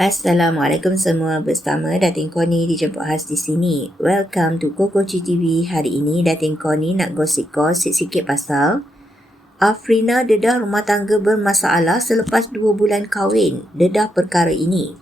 Assalamualaikum semua bersama Datin Koni dijemput khas di sini. Welcome to Koko TV. Hari ini Datin Koni nak gosip-gosip sikit pasal Afrina dedah rumah tangga bermasalah selepas dua bulan kahwin. Dedah perkara ini.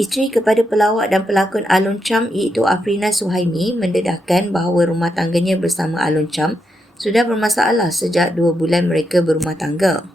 Isteri kepada pelawak dan pelakon Alun Cham iaitu Afrina Suhaimi mendedahkan bahawa rumah tangganya bersama Alun Cham sudah bermasalah sejak dua bulan mereka berumah tangga.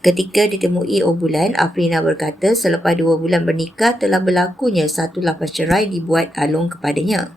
Ketika ditemui Obulan, Afrina berkata selepas dua bulan bernikah telah berlakunya satu lapas cerai dibuat Alung kepadanya.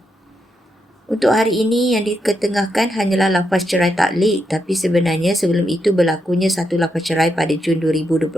Untuk hari ini yang diketengahkan hanyalah lapas cerai taklik tapi sebenarnya sebelum itu berlakunya satu lapas cerai pada Jun 2024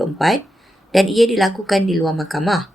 dan ia dilakukan di luar mahkamah.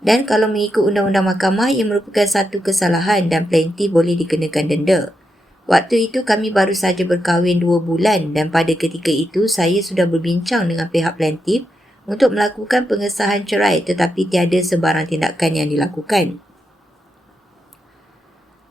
Dan kalau mengikut undang-undang mahkamah ia merupakan satu kesalahan dan plenty boleh dikenakan denda. Waktu itu kami baru saja berkahwin dua bulan dan pada ketika itu saya sudah berbincang dengan pihak plaintiff untuk melakukan pengesahan cerai tetapi tiada sebarang tindakan yang dilakukan.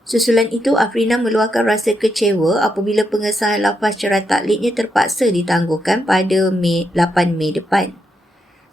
Susulan itu, Afrina meluahkan rasa kecewa apabila pengesahan lafaz cerai takliknya terpaksa ditangguhkan pada Mei, 8 Mei depan.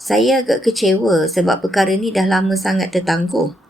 Saya agak kecewa sebab perkara ini dah lama sangat tertangguh.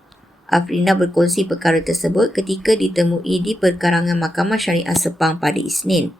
Afrina berkongsi perkara tersebut ketika ditemui di perkarangan Mahkamah Syariah Sepang pada Isnin.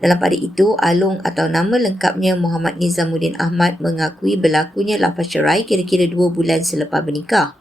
Dalam pada itu, Alung atau nama lengkapnya Muhammad Nizamuddin Ahmad mengakui berlakunya lafaz cerai kira-kira dua bulan selepas bernikah.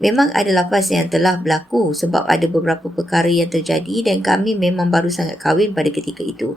Memang ada lafaz yang telah berlaku sebab ada beberapa perkara yang terjadi dan kami memang baru sangat kahwin pada ketika itu.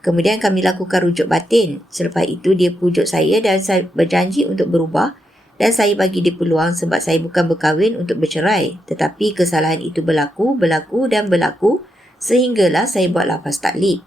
Kemudian kami lakukan rujuk batin. Selepas itu dia pujuk saya dan saya berjanji untuk berubah dan saya bagi dia peluang sebab saya bukan berkahwin untuk bercerai. Tetapi kesalahan itu berlaku, berlaku dan berlaku sehinggalah saya buat lafaz taklid.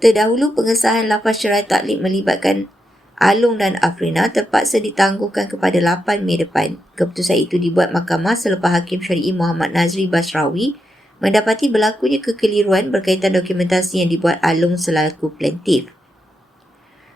Terdahulu pengesahan lafaz cerai taklid melibatkan Alung dan Afrina terpaksa ditangguhkan kepada 8 Mei depan. Keputusan itu dibuat mahkamah selepas Hakim Syari'i Muhammad Nazri Basrawi mendapati berlakunya kekeliruan berkaitan dokumentasi yang dibuat Alung selaku plaintiff.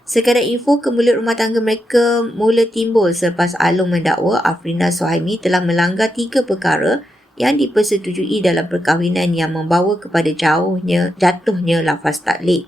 Sekadar info, kemulut rumah tangga mereka mula timbul selepas Alung mendakwa Afrina Sohaimi telah melanggar tiga perkara yang dipersetujui dalam perkahwinan yang membawa kepada jauhnya jatuhnya lafaz taklik.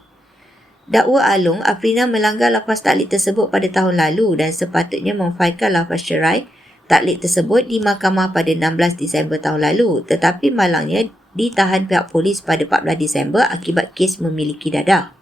Dakwa Alung, Afrina melanggar lafaz taklik tersebut pada tahun lalu dan sepatutnya memfailkan lafaz cerai taklik tersebut di mahkamah pada 16 Disember tahun lalu tetapi malangnya ditahan pihak polis pada 14 Disember akibat kes memiliki dadah.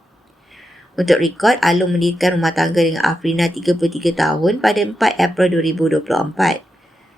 Untuk rekod, Alung mendirikan rumah tangga dengan Afrina 33 tahun pada 4 April 2024.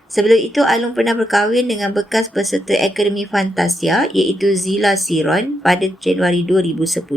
Sebelum itu, Alung pernah berkahwin dengan bekas peserta Akademi Fantasia iaitu Zila Siron pada Januari 2010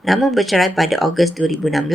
namun bercerai pada Ogos 2016.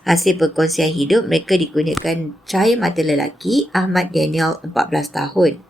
Hasil perkongsian hidup mereka dikurniakan cahaya mata lelaki Ahmad Daniel 14 tahun.